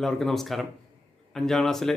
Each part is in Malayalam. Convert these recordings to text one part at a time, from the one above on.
എല്ലാവർക്കും നമസ്കാരം. അഞ്ചാം ക്ലാസ്സിലെ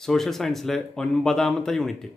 സോഷ്യൽ സയൻസിലെ ഒൻപതാമത്തെ യൂണിറ്റ്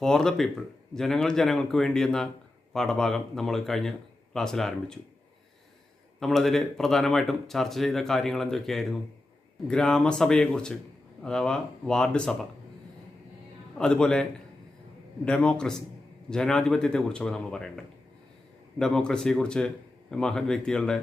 ഫോർ ദ പീപ്പിൾ ജനങ്ങൾ ജനങ്ങൾക്ക് വേണ്ടി എന്ന പാഠഭാഗം നമ്മൾ കഴിഞ്ഞ ക്ലാസ്സിൽ ആരംഭിച്ചു. നമ്മളതിൽ പ്രധാനമായിട്ടും ചർച്ച ചെയ്ത കാര്യങ്ങൾ എന്തൊക്കെയായിരുന്നു? ഗ്രാമസഭയെക്കുറിച്ച് അഥവാ വാർഡ് സഭ അതുപോലെ ഡെമോക്രസി ജനാധിപത്യത്തെക്കുറിച്ചൊക്കെ നമ്മൾ പറയേണ്ടത് ഡെമോക്രസിയെക്കുറിച്ച് മഹത് വ്യക്തികളുടെ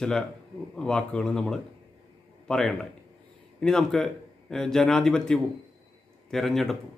ചില വാക്കുകളും നമ്മൾ പറയണ്ടായി. ഇനി നമുക്ക് ജനാധിപത്യവും തിരഞ്ഞെടുപ്പും.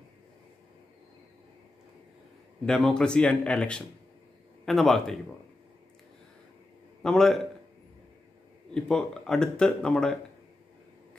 ഡെമോക്രസി ആൻഡ് എലക്ഷൻ എന്ന ഭാഗത്തേക്ക് പോകാം. നമ്മൾ ഇപ്പോൾ അടുത്ത് നമ്മുടെ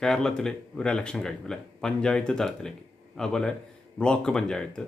കേരളത്തിൽ ഒരു ഇലക്ഷൻ കഴിഞ്ഞു അല്ലേ? പഞ്ചായത്ത് തലത്തിലേക്ക്. അതുപോലെ ബ്ലോക്ക് പഞ്ചായത്ത്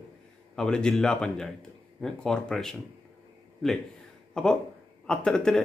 അതുപോലെ ജില്ലാ പഞ്ചായത്ത് കോർപ്പറേഷൻ അല്ലേ അപ്പോൾ അത്തരത്തിൽ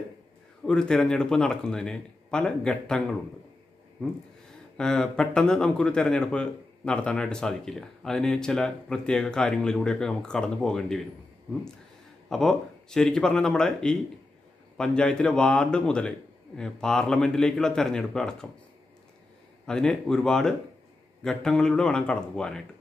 ഒരു തിരഞ്ഞെടുപ്പ് നടക്കുന്നതിന് പല ഘട്ടങ്ങളുണ്ട്. പെട്ടെന്ന് നമുക്കൊരു തിരഞ്ഞെടുപ്പ് നടത്താനായിട്ട് സാധിക്കില്ല. അതിന് ചില പ്രത്യേക കാര്യങ്ങളിലൂടെയൊക്കെ നമുക്ക് കടന്നു പോകേണ്ടി വരും. അപ്പോൾ ശരിക്കും പറഞ്ഞാൽ നമ്മുടെ ഈ പഞ്ചായത്തിലെ വാർഡ് മുതൽ പാർലമെന്റിലേക്കുള്ള തിരഞ്ഞെടുപ്പ് അടക്കം അതിന് ഒരുപാട് ഘട്ടങ്ങളിലൂടെ വേണം കടന്നു പോകാനായിട്ട്.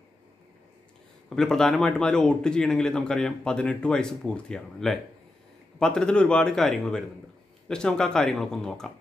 അപ്പോൾ പ്രധാനമായിട്ടും അതിൽ വോട്ട് ചെയ്യണമെങ്കിൽ നമുക്കറിയാം പതിനെട്ട് വയസ്സ് പൂർത്തിയാകണം അല്ലേ? അപ്പോൾ അത്തരത്തിൽ ഒരുപാട് കാര്യങ്ങൾ വരുന്നുണ്ട്. ജസ്റ്റ് നമുക്ക് ആ കാര്യങ്ങളൊക്കെ ഒന്ന് നോക്കാം.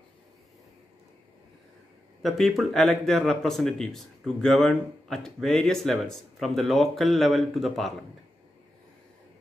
The people elect their representatives to govern at various levels from the local level to the parliament.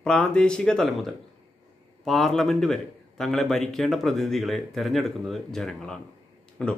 പ്രാദേശിക തലം മുതൽ പാർലമെന്റ് വരെ തങ്ങളെ ഭരിക്കേണ്ട പ്രതിനിധികളെ തിരഞ്ഞെടുക്കുന്നത് ജനങ്ങളാണ്. ഉണ്ടോ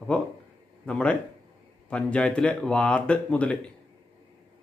അപ്പോൾ നമ്മുടെ പഞ്ചായത്തിലെ വാർഡ് മുതൽ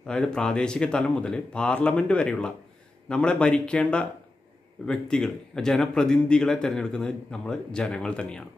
അതായത് പ്രാദേശിക തലം മുതൽ പാർലമെന്റ് വരെയുള്ള നമ്മളെ ഭരിക്കേണ്ട വ്യക്തികൾ ജനപ്രതിനിധികളെ തിരഞ്ഞെടുക്കുന്നത് നമ്മൾ ജനങ്ങൾ തന്നെയാണ്.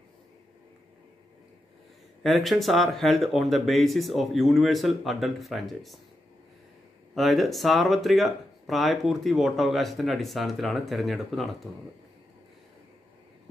Elections are held on the basis of universal adult franchise അതായത് സാർവത്രിക പ്രായപൂർത്തി വോട്ടവകാശത്തിന്റെ അടിസ്ഥാനത്തിലാണ് തിരഞ്ഞെടുപ്പ് നടത്തുന്നത്.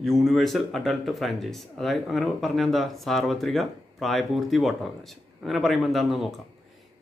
യൂണിവേഴ്സൽ അഡൾട്ട് ഫ്രാഞ്ചൈസ് അതായത് അങ്ങനെ പറഞ്ഞാൽ എന്താ? സാർവത്രിക പ്രായപൂർത്തി വോട്ടവകാശം. അങ്ങനെ പറയുമ്പോൾ എന്താണെന്ന് നോക്കാം.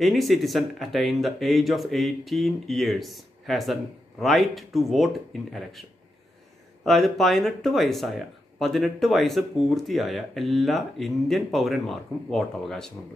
Any citizen attain the age of eighteen years has an right to vote in election അതായത് പതിനെട്ട് വയസ്സായ പതിനെട്ട് വയസ്സ് പൂർത്തിയായ എല്ലാ ഇന്ത്യൻ പൗരന്മാർക്കും വോട്ടവകാശമുണ്ട്.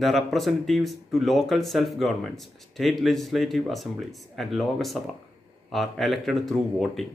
The representatives to local self governments state legislative assemblies and Lok Sabha are elected through voting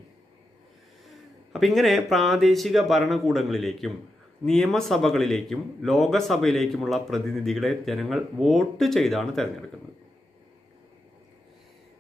അപ്പം ഇങ്ങനെ പ്രാദേശിക ഭരണകൂടങ്ങളിലേക്കും നിയമസഭകളിലേക്കും ലോകസഭയിലേക്കുമുള്ള പ്രതിനിധികളെ ജനങ്ങൾ വോട്ട് ചെയ്താണ് തിരഞ്ഞെടുക്കുന്നത്.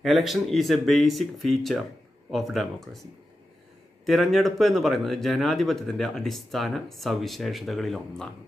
Election is a basic feature of democracy തിരഞ്ഞെടുപ്പ് എന്ന് പറയുന്നത് ജനാധിപത്യത്തിന്റെ അടിസ്ഥാന സവിശേഷതകളിലൊന്നാണ്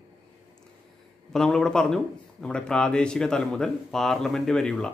അപ്പോൾ നമ്മളിവിടെ പറഞ്ഞു നമ്മുടെ പ്രാദേശിക തലം മുതൽ പാർലമെന്റ് വരെയുള്ള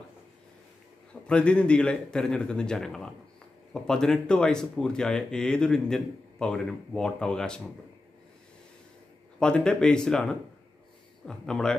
പ്രതിനിധികളെ തിരഞ്ഞെടുക്കുന്ന ജനങ്ങളാണ്. അപ്പോൾ പതിനെട്ട് വയസ്സ് പൂർത്തിയായ ഏതൊരു ഇന്ത്യൻ പൗരനും വോട്ടവകാശമുണ്ട്. അപ്പോൾ അതിന്റെ ബേസിലാണ് നമ്മുടെ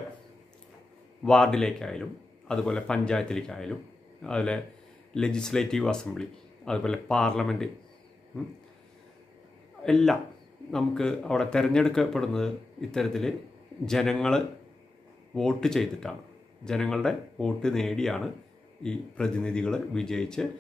വാർഡിലേക്കായാലും അതുപോലെ പഞ്ചായത്തിലേക്കായാലും അതുപോലെ ലെജിസ്ലേറ്റീവ് അസംബ്ലി അതുപോലെ പാർലമെന്റ് എല്ലാം നമുക്ക് അവിടെ തിരഞ്ഞെടുക്കപ്പെടുന്നത് ഇത്തരത്തിൽ ജനങ്ങൾ വോട്ട് ചെയ്തിട്ടാണ്. ജനങ്ങളുടെ വോട്ട് നേടിയാണ് ഈ പ്രതിനിധികൾ വിജയിച്ച്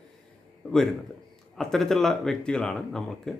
വരുന്നത്. അത്തരത്തിലുള്ള വ്യക്തികളാണ് നമ്മൾക്ക്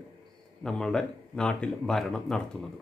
നമ്മളുടെ നാട്ടിൽ ഭരണം നടത്തുന്നത്.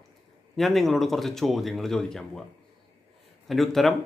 ഞാൻ നിങ്ങളോട് കുറച്ച് ചോദ്യങ്ങൾ ചോദിക്കാൻ പോവാം. അതിന്റെ ഉത്തരം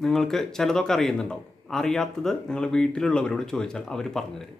നിങ്ങൾക്ക് ചിലതൊക്കെ അറിയുന്നുണ്ടാവും. അറിയാത്തത് നിങ്ങൾ വീട്ടിലുള്ളവരോട് ചോദിച്ചാൽ അവർ പറഞ്ഞു തരും.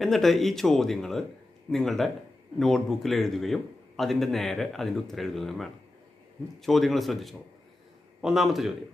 എന്നിട്ട് ഈ ചോദ്യങ്ങൾ നിങ്ങളുടെ നോട്ട്ബുക്കിൽ എഴുതുകയും അതിന്റെ നേരെ അതിന്റെ ഉത്തരം എഴുതുകയും വേണം. ചോദ്യങ്ങൾ ശ്രദ്ധിച്ചോ? ഒന്നാമത്തെ ചോദ്യം.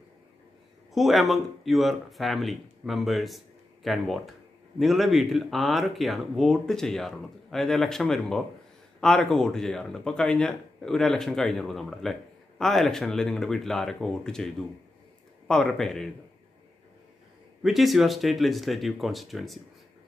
Who among your family members can vote നിങ്ങളുടെ വീട്ടിൽ ആരൊക്കെയാണ് വോട്ട് ചെയ്യാറുള്ളത്? അതായത് ഇലക്ഷൻ വരുമ്പോൾ ആരൊക്കെ വോട്ട് ചെയ്യാറുണ്ട്? ഇപ്പോൾ കഴിഞ്ഞ ഒരു ഇലക്ഷൻ കഴിഞ്ഞുള്ളൂ നമ്മുടെ അല്ലേ? ആ ഇലക്ഷനിൽ നിങ്ങളുടെ വീട്ടിൽ ആരൊക്കെ വോട്ട് ചെയ്തു? അപ്പോൾ അവരുടെ പേര് എഴുതുക. Which is your state legislative constituency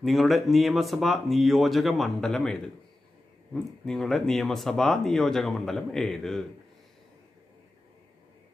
നിങ്ങളുടെ നിയമസഭാ നിയോജക മണ്ഡലം ഏത്? നിങ്ങളുടെ നിയമസഭാ നിയോജക മണ്ഡലം ഏത്?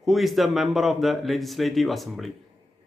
Who is the member of the legislative assembly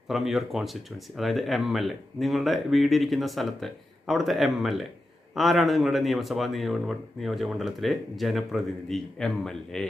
from your constituency അതായത് എം എൽ എ നിങ്ങളുടെ വീടിരിക്കുന്ന സ്ഥലത്ത് അവിടുത്തെ എം എൽ എ ആരാണ് നിങ്ങളുടെ നിയമസഭാ നിയോ നിയോജക മണ്ഡലത്തിലെ ജനപ്രതിനിധി? എം എൽ എ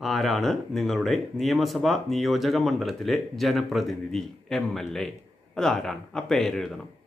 ആരാണ് നിങ്ങളുടെ നിയമസഭാ നിയോജക മണ്ഡലത്തിലെ ജനപ്രതിനിധി? എം എൽ എ അതാരാണ്? ആ പേരെഴുതണം.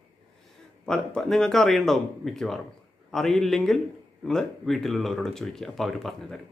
പല നിങ്ങൾക്ക് അറിയണ്ടാവും മിക്കവാറും. അറിയില്ലെങ്കിൽ നിങ്ങൾ വീട്ടിലുള്ളവരോട് ചോദിക്കുക. അപ്പോൾ അവർ പറഞ്ഞു തരും.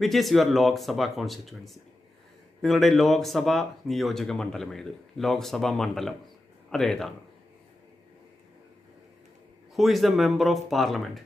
Which is your Lok Sabha constituency നിങ്ങളുടെ ലോക്സഭ നിയോജക മണ്ഡലം ഏത്? ലോക്സഭാ മണ്ഡലം അതേതാണ്? Who is the member of parliament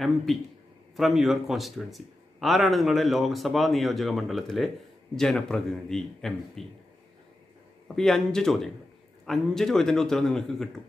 M P from your constituency ആരാണ് നിങ്ങളുടെ ലോക്സഭാ നിയോജക മണ്ഡലത്തിലെ ജനപ്രതിനിധി? എം പി അപ്പോൾ ഈ അഞ്ച് ചോദ്യങ്ങൾ. അഞ്ച് ചോദ്യത്തിന്റെ ഉത്തരം നിങ്ങൾക്ക് കിട്ടും.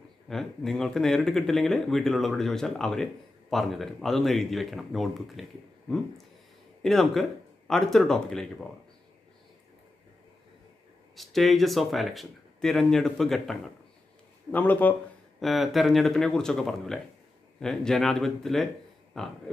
നിങ്ങൾക്ക് നേരിട്ട് കിട്ടില്ലെങ്കിൽ വീട്ടിലുള്ളവരോട് ചോദിച്ചാൽ അവർ പറഞ്ഞു തരും. അതൊന്ന് എഴുതി വെക്കണം നോട്ട്ബുക്കിലേക്ക്. ഇനി നമുക്ക് അടുത്തൊരു ടോപ്പിക്കിലേക്ക് പോകാം സ്റ്റേജസ് ഓഫ് എലക്ഷൻ തിരഞ്ഞെടുപ്പ് ഘട്ടങ്ങൾ. നമ്മളിപ്പോൾ തിരഞ്ഞെടുപ്പിനെ കുറിച്ചൊക്കെ പറഞ്ഞു അല്ലേ? ജനാധിപത്യത്തിലെ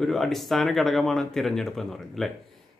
ഒരു അടിസ്ഥാന ഘടകമാണ് തിരഞ്ഞെടുപ്പ് എന്ന് പറയുന്നത് അല്ലേ?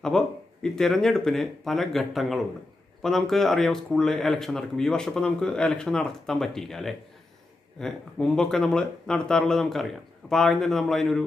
അപ്പോൾ ഈ തിരഞ്ഞെടുപ്പിന് പല ഘട്ടങ്ങളുണ്ട്. അപ്പോൾ നമുക്ക് അറിയാം സ്കൂളിൽ ഇലക്ഷൻ നടക്കും ഈ വർഷം ഇപ്പോൾ നമുക്ക് ഇലക്ഷൻ നടത്താൻ പറ്റിയില്ല അല്ലേ? മുമ്പൊക്കെ നമ്മൾ നടത്താറുള്ളത് നമുക്കറിയാം. അപ്പോൾ ആദ്യം തന്നെ നമ്മൾ അതിനൊരു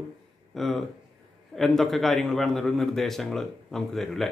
എന്തൊക്കെ കാര്യങ്ങൾ വേണമെന്നൊരു നിർദ്ദേശങ്ങൾ നമുക്ക് തരും അല്ലേ?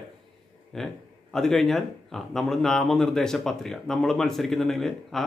അത് കഴിഞ്ഞാൽ ആ നമ്മൾ നാമനിർദ്ദേശ പത്രിക. നമ്മൾ മത്സരിക്കുന്നുണ്ടെങ്കിൽ ആ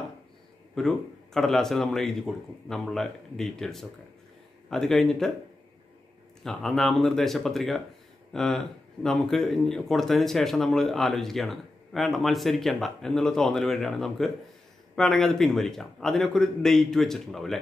ഒരു കടലാസിൽ നമ്മൾ എഴുതി കൊടുക്കും നമ്മളുടെ ഡീറ്റെയിൽസൊക്കെ അത് കഴിഞ്ഞിട്ട് ആ ആ നാമനിർദ്ദേശ പത്രിക നമുക്ക് കൊടുത്തതിന് ശേഷം നമ്മൾ ആലോചിക്കുകയാണ്. വേണ്ട മത്സരിക്കേണ്ട എന്നുള്ള തോന്നൽ വരികയാണ് നമുക്ക് വേണമെങ്കിൽ അത് പിൻവലിക്കാം. അതിനൊക്കെ ഒരു ഡേറ്റ് വെച്ചിട്ടുണ്ടാവും അല്ലേ?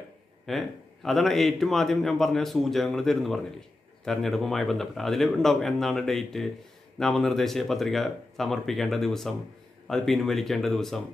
ഏഹ് അതാണ് ഏറ്റവും ആദ്യം ഞാൻ പറഞ്ഞ സൂചകങ്ങൾ തരുന്നു പറഞ്ഞില്ലേ? തെരഞ്ഞെടുപ്പുമായി ബന്ധപ്പെട്ട. അതിൽ ഉണ്ടാവും എന്നാണ് ഡേറ്റ് നാമനിർദ്ദേശ പത്രിക സമർപ്പിക്കേണ്ട ദിവസം അത് പിൻവലിക്കേണ്ട ദിവസം.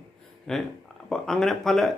അപ്പോൾ അങ്ങനെ പല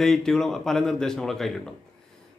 ഡേറ്റുകളും പല നിർദ്ദേശങ്ങളൊക്കെ അതിലുണ്ടാവും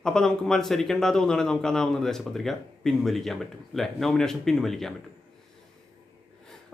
അപ്പോൾ നമുക്ക് മത്സരിക്കേണ്ട തോന്നുകയാണെങ്കിൽ നമുക്ക് ആ നാമനിർദ്ദേശ പത്രിക പിൻവലിക്കാൻ പറ്റും അല്ലേ? നോമിനേഷൻ പിൻവലിക്കാൻ പറ്റും.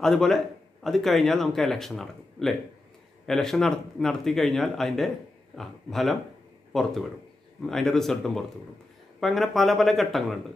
അതുപോലെ അത് കഴിഞ്ഞാൽ നമുക്ക് എലക്ഷൻ നടക്കും അല്ലേ? എലക്ഷൻ നട നടത്തി കഴിഞ്ഞാൽ അതിന്റെ ഫലം പുറത്തു വിടും അതിന്റെ റിസൾട്ടും പുറത്തു വിടും അപ്പം അങ്ങനെ പല പല ഘട്ടങ്ങളുണ്ട്.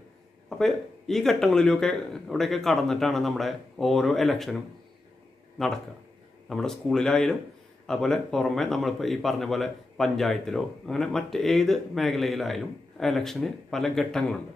അപ്പോൾ ഈ ഘട്ടങ്ങളിലൊക്കെ ഇവിടെയൊക്കെ കടന്നിട്ടാണ് നമ്മുടെ ഓരോ എലക്ഷനും നടക്കുക. നമ്മുടെ സ്കൂളിലായാലും അതുപോലെ പുറമെ നമ്മളിപ്പോൾ ഈ പറഞ്ഞ പോലെ പഞ്ചായത്തിലോ അങ്ങനെ മറ്റ് ഏത് മേഖലയിലായാലും എലക്ഷന് പല ഘട്ടങ്ങളുണ്ട്.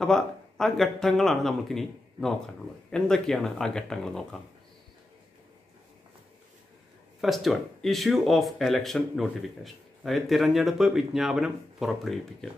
അപ്പോൾ ആ ഘട്ടങ്ങളാണ് നമുക്കിനി നോക്കാനുള്ളത്. എന്തൊക്കെയാണ് ആ ഘട്ടങ്ങൾ നോക്കാം first one issue of election notification അതായത് തിരഞ്ഞെടുപ്പ് വിജ്ഞാപനം പുറപ്പെടുവിപ്പിക്കൽ.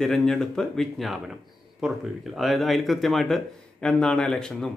തിരഞ്ഞെടുപ്പ് വിജ്ഞാപനം പുറപ്പെടുവിക്കൽ. അതായത് അതിൽ കൃത്യമായിട്ട് എന്നാണ് എലക്ഷനും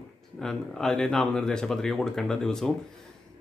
അതിൽ നാമനിർദ്ദേശ പത്രിക കൊടുക്കേണ്ട ദിവസവും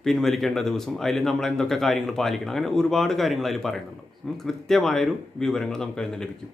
പിൻവലിക്കേണ്ട ദിവസവും അതിൽ നമ്മൾ എന്തൊക്കെ കാര്യങ്ങൾ പാലിക്കണം അങ്ങനെ ഒരുപാട് കാര്യങ്ങൾ അതിൽ പറയുന്നുണ്ട്. കൃത്യമായൊരു വിവരങ്ങൾ നമുക്ക് അതിൽ നിന്ന് ലഭിക്കും.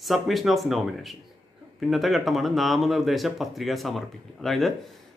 സബ്മിഷൻ ഓഫ് നോമിനേഷൻ പിന്നത്തെ ഘട്ടമാണ് നാമനിർദ്ദേശ പത്രിക സമർപ്പിക്കൽ. അതായത്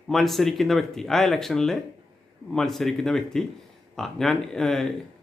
മത്സരിക്കുന്ന വ്യക്തി ആ ഇലക്ഷനിൽ മത്സരിക്കുന്ന വ്യക്തി. ആ ഞാൻ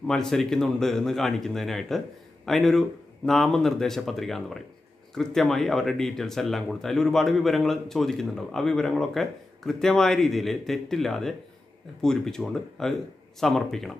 മത്സരിക്കുന്നുണ്ട് എന്ന് കാണിക്കുന്നതിനായിട്ട് അതിനൊരു നാമനിർദ്ദേശ പത്രിക എന്ന് പറയും. കൃത്യമായി അവരുടെ ഡീറ്റെയിൽസ് എല്ലാം കൊടുത്ത് അതിൽ ഒരുപാട് വിവരങ്ങൾ ചോദിക്കുന്നുണ്ടാവും. ആ വിവരങ്ങളൊക്കെ കൃത്യമായ രീതിയിൽ തെറ്റില്ലാതെ പൂരിപ്പിച്ചുകൊണ്ട് അത് സമർപ്പിക്കണം.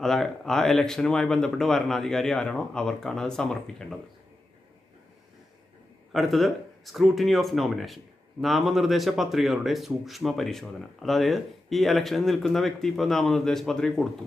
അതാ ആ ഇലക്ഷനുമായി ബന്ധപ്പെട്ട് ഭരണാധികാരി ആരാണോ അവർക്കാണ് അത് സമർപ്പിക്കേണ്ടത്. അടുത്തത് സ്ക്രൂട്ടിനി ഓഫ് നോമിനേഷൻ. നാമനിർദ്ദേശ പത്രികകളുടെ സൂക്ഷ്മ പരിശോധന. അതായത് ഈ ഇലക്ഷനിൽ നിൽക്കുന്ന വ്യക്തി ഇപ്പോൾ നാമനിർദ്ദേശ പത്രിക കൊടുത്തു.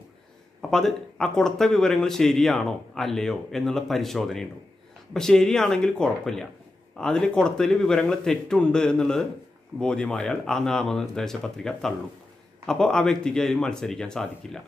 അപ്പോൾ അത് ആ കൊടുത്ത വിവരങ്ങൾ ശരിയാണോ അല്ലയോ എന്നുള്ള പരിശോധനയുണ്ടാവും അപ്പോൾ ശരിയാണെങ്കിൽ കുഴപ്പമില്ല. അതിൽ കൊടുത്തതിൽ വിവരങ്ങൾ തെറ്റുണ്ട് എന്നുള്ളത് ബോധ്യമായാൽ ആ നാമനിർദ്ദേശ പത്രിക തള്ളും. അപ്പോൾ ആ വ്യക്തിക്ക് അതിൽ മത്സരിക്കാൻ സാധിക്കില്ല.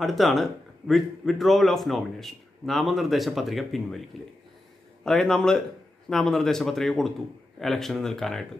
അടുത്താണ് വിഡ്രോവൽ ഓഫ് നോമിനേഷൻ നാമനിർദ്ദേശ പത്രിക പിൻവലിക്കൽ അതായത് നമ്മൾ നാമനിർദ്ദേശ പത്രിക കൊടുത്തു. ഇലക്ഷന് നിൽക്കാനായിട്ട്.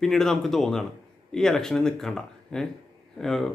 പിന്നീട് നമുക്ക് തോന്നുകയാണ് ഈ ഇലക്ഷന് നിൽക്കണ്ട.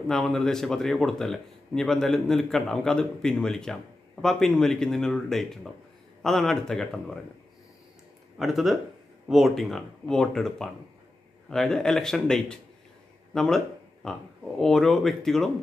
നാമനിർദ്ദേശ പത്രിക കൊടുത്തല്ലേ ഇനിയിപ്പോൾ എന്തായാലും നിൽക്കണ്ട. നമുക്കത് പിൻവലിക്കാം. അപ്പോൾ ആ പിൻവലിക്കുന്നതിനൊരു ഡേറ്റ് ഉണ്ടാവും. അതാണ് അടുത്ത ഘട്ടം എന്ന് പറയുന്നത്. അടുത്തത് വോട്ടിംഗ് ആണ്. വോട്ടെടുപ്പാണ്. അതായത് എലക്ഷൻ ഡേറ്റ് നമ്മൾ ആ ഓരോ വ്യക്തികളും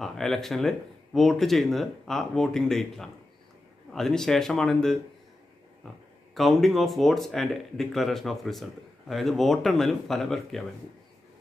ആ എലക്ഷനിൽ വോട്ട് ചെയ്യുന്നത് ആ വോട്ടിംഗ് ഡേറ്റിലാണ് അതിന് ശേഷമാണ് എന്ത് counting of votes and declaration of result അതായത് വോട്ടെണ്ണലും ഫലപ്രഖ്യാപനവും.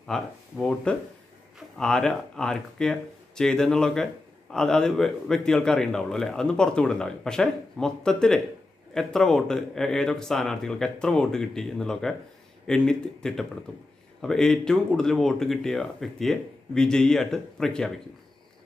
ആ വോട്ട് ആരാ ആർക്കൊക്കെ ചെയ്തെന്നുള്ളതൊക്കെ അത് അത് വ്യക്തികൾക്ക് അറിയണ്ടാവുള്ളൂ അല്ലേ? അതൊന്നും പുറത്തു വിടുന്നുണ്ടാവില്ല പക്ഷേ മൊത്തത്തിൽ എത്ര വോട്ട് ഏതൊക്കെ സ്ഥാനാർത്ഥികൾക്ക് എത്ര വോട്ട് കിട്ടി എന്നുള്ളതൊക്കെ എണ്ണി തിട്ടപ്പെടുത്തും. അപ്പോൾ ഏറ്റവും കൂടുതൽ വോട്ട് കിട്ടിയ വ്യക്തിയെ വിജയിയായിട്ട് പ്രഖ്യാപിക്കും.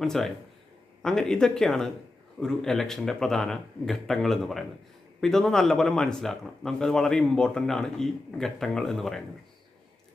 മനസ്സിലായോ? അങ്ങനെ ഇതൊക്കെയാണ് ഒരു എലക്ഷന്റെ പ്രധാന ഘട്ടങ്ങൾ എന്ന് പറയുന്നത്. അപ്പോൾ ഇതൊന്ന് നല്ലപോലെ മനസ്സിലാക്കണം. നമുക്കത് വളരെ ഇമ്പോർട്ടന്റ് ആണ് ഈ ഘട്ടങ്ങൾ എന്ന് പറയുന്നത്.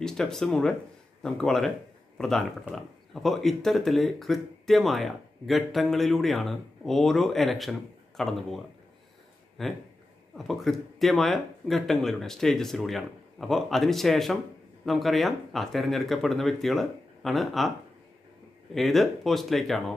ഈ സ്റ്റെപ്സ് മുഴുവൻ നമുക്ക് വളരെ പ്രധാനപ്പെട്ടതാണ്. അപ്പോൾ ഇത്തരത്തിൽ കൃത്യമായ ഘട്ടങ്ങളിലൂടെയാണ് ഓരോ എലക്ഷനും കടന്നു പോവുക. അപ്പോൾ കൃത്യമായ ഘട്ടങ്ങളിലൂടെ സ്റ്റേജസിലൂടെയാണ് അപ്പോൾ അതിനുശേഷം നമുക്കറിയാം ആ തിരഞ്ഞെടുക്കപ്പെടുന്ന വ്യക്തികൾ ആണ് ആ ഏത് പോസ്റ്റിലേക്കാണോ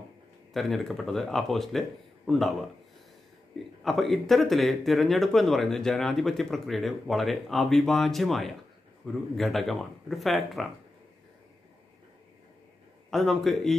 തിരഞ്ഞെടുക്കപ്പെട്ടത് ആ പോസ്റ്റിൽ ഉണ്ടാവുക. അപ്പോൾ ഇത്തരത്തിൽ തിരഞ്ഞെടുപ്പ് എന്ന് പറയുന്നത് ജനാധിപത്യ പ്രക്രിയയുടെ വളരെ അവിഭാജ്യമായ ഒരു ഘടകമാണ് ഒരു ഫാക്ടറാണ് അത് നമുക്ക് ഈ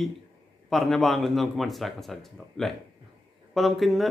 പറഞ്ഞ ഭാഗങ്ങളിൽ നിന്ന് നമുക്ക് മനസ്സിലാക്കാൻ സാധിച്ചിട്ടുണ്ടാവും അല്ലേ? അപ്പോൾ നമുക്ക് ഇന്ന്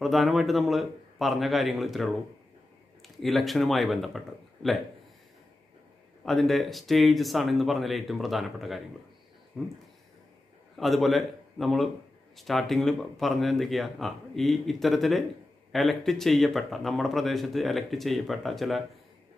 പ്രധാനമായിട്ട് നമ്മൾ പറഞ്ഞ കാര്യങ്ങൾ ഇത്രയേ ഉള്ളൂ. ഇലക്ഷനുമായി ബന്ധപ്പെട്ടത് അല്ലേ? അതിന്റെ സ്റ്റേജസ് ആണ് ഇന്ന് പറഞ്ഞതിൽ ഏറ്റവും പ്രധാനപ്പെട്ട കാര്യങ്ങൾ. അതുപോലെ നമ്മൾ സ്റ്റാർട്ടിങ്ങിൽ പറഞ്ഞത് എന്തൊക്കെയാണ് ആ ഈ ഇത്തരത്തിൽ എലക്ട് ചെയ്യപ്പെട്ട നമ്മുടെ പ്രദേശത്ത് എലക്ട് ചെയ്യപ്പെട്ട ചില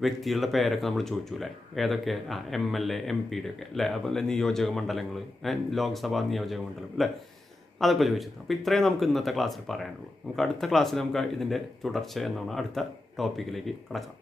വ്യക്തികളുടെ പേരൊക്കെ നമ്മൾ ചോദിച്ചു അല്ലേ? ഏതൊക്കെ? ആ എം എൽ എ എം പിയുടെ ഒക്കെ അല്ലേ? അതുപോലെ നിയോജക മണ്ഡലങ്ങൾ ലോക്സഭാ നിയോജക മണ്ഡലം അല്ലേ? അതൊക്കെ ചോദിച്ചു അപ്പോൾ ഇത്രയും നമുക്ക് ഇന്നത്തെ ക്ലാസ്സിൽ പറയാനുള്ളൂ. നമുക്ക് അടുത്ത ക്ലാസ്സിൽ നമുക്ക് ഇതിന്റെ തുടർച്ച എന്നാണ് അടുത്ത ടോപ്പിക്കിലേക്ക് കടക്കാം.